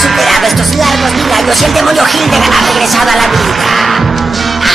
Superado estos largos mil años y el demonio Hildegard ha regresado a la vida.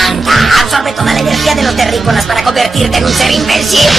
Anda, absorbe toda la energía de los terrícolas para convertirte en un ser invencible.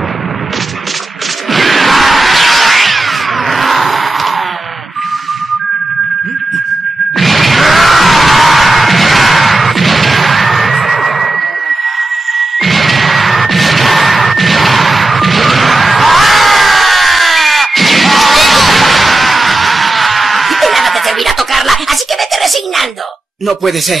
No puede ser.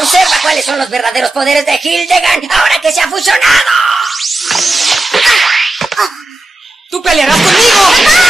Observa cuáles son los verdaderos poderes de Hildegard ahora que se ha fusionado. ¡Tú pelearás conmigo!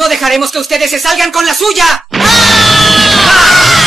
¡No dejaremos que ustedes se salgan con la suya! Sus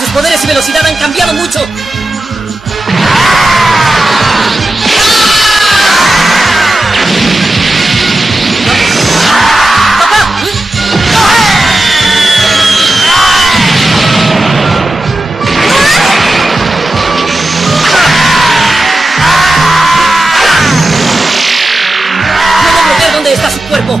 ¿Por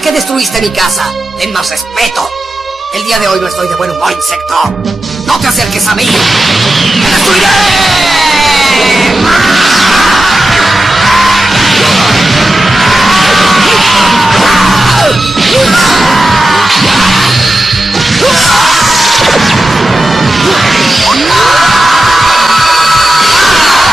qué destruiste mi casa? Ten más respeto. El día de hoy no estoy de buen humor, insecto. No te acerques a mí. ¡Te destruiré!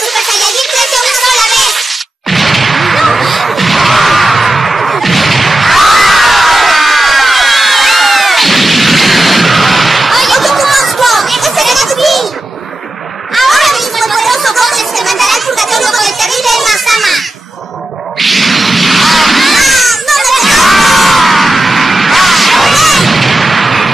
Super Saiyajin 3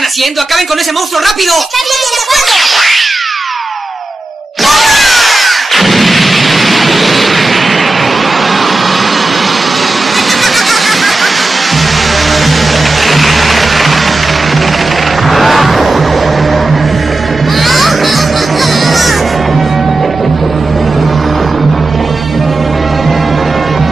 están haciendo? ¡Acaben con ese monstruo rápido!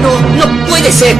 No, no puede ser.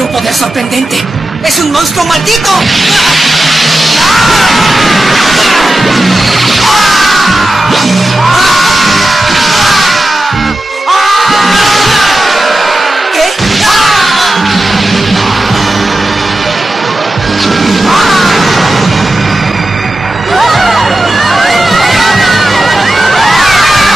Un poder sorprendente. ¡Es un monstruo maldito! ¿Qué?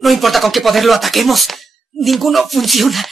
No importa con qué poder lo ataquemos. Ninguno funciona.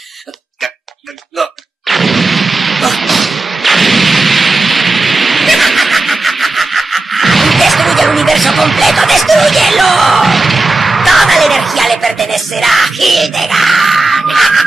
¡Destruye el universo completo! ¡Destrúyelo! Toda la energía le pertenecerá a Hildegard.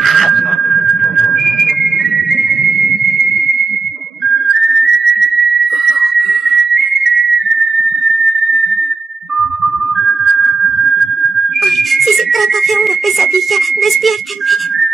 Trata de una pesadilla, despiértenme.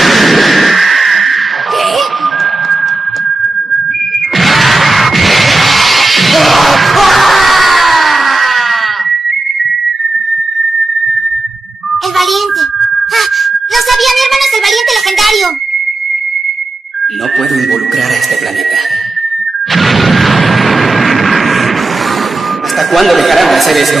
¿Hasta cuándo dejarán de hacer esto?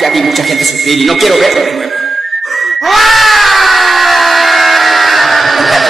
Ya vi mucha gente sufrir y no quiero verlo de nuevo.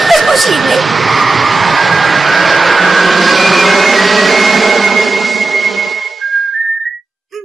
¿Es posible?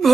¡Lo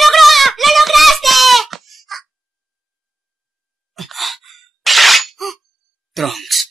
logró! ¡Lo lograste! Trunks.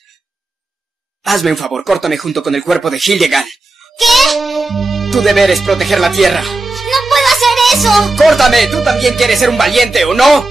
Hazme un favor, córtame junto con el cuerpo de Hildegard. ¿Qué? Tu deber es proteger la Tierra. ¡No puedo hacer eso! ¡Córtame! ¿Tú también quieres ser un valiente o no?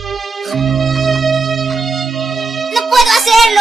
¡No puedo hacerlo!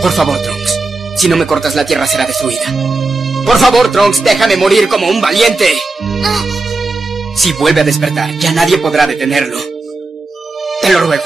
Por favor, Trunks. Si no me cortas, la Tierra será destruida. Por favor, Trunks, déjame morir como un valiente. Si vuelve a despertar, ya nadie podrá detenerlo. Te lo ruego.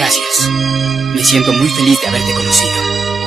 Gracias. Me siento muy feliz de haberte conocido.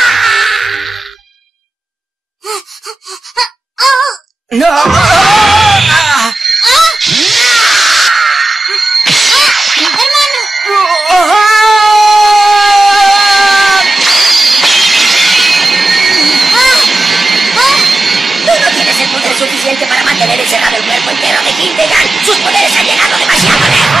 compañero de Hildegard. ¡Sus poderes han llegado demasiado lejos!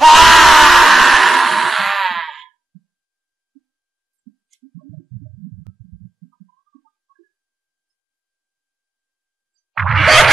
¡Ah! ¡Ah!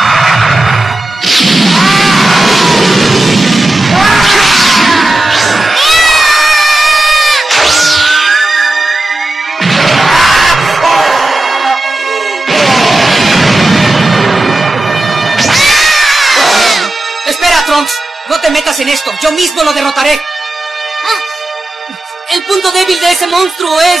No te metas en esto. Yo mismo lo derrotaré. Ah. El punto débil de ese monstruo es...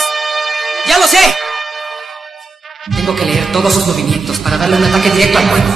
Ya lo sé. Tengo que leer todos sus movimientos para darle un ataque directo al cuerpo.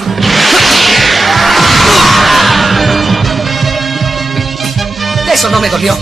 Eso no me dolió.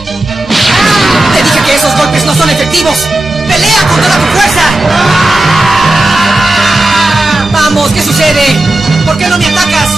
Te dije que esos golpes no son efectivos. ¡Pelea con toda tu fuerza! Vamos, ¿qué sucede? ¿Por qué no me atacas?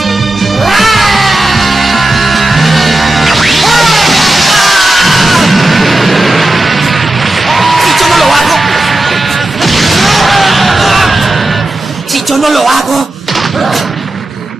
Yo no lo hago.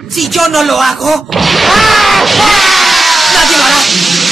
Si yo no lo hago. Nadie lo hará.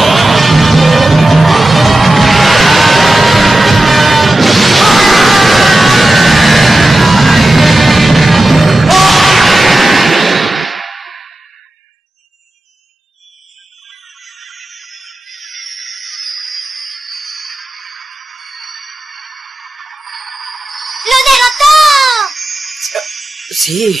Sí,